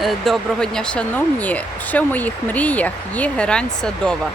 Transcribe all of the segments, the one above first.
Е, Доброго дня, шановні. Ще в моїх мріях є герань садова.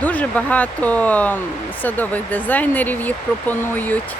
Дуже багато садових дизайнерів їх пропонують.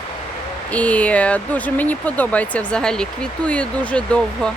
І дуже мені подобається взагалі. Квітує дуже довго.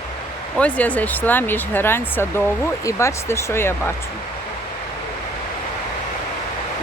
Ось я зайшла між герань садову і бачите, що я бачу.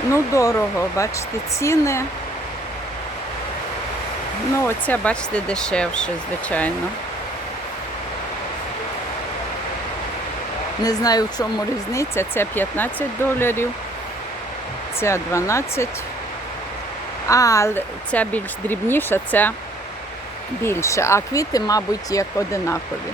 Ну, дорого, бачите, ціни. Ну, оця, бачите, дешевше, звичайно. Не знаю, в чому різниця. Це 15 доларів, ця 12. А, ця більш дрібніша, ця більша. А квіти, мабуть, як одинакові.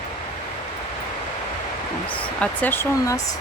Ось. А це що у нас?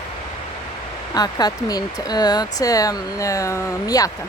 А, катмінт. Е, Це е, м'ята.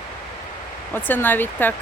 Оце навіть так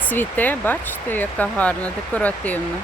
цвіте, бачите, яка гарна, декоративна.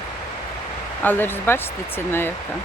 Але ж бачите ціна яка?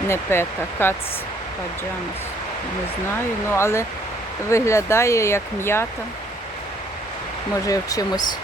Не пета, кац паджамас. Не знаю, ну але виглядає як м'ята. Може в чимось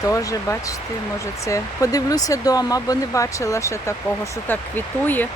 теж, бачите, може це. Подивлюся вдома, бо не бачила ще такого, що так квітує.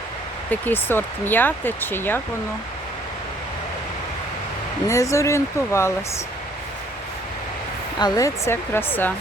Такий сорт м'яти чи як воно. Не зорієнтувалась. Але це краса.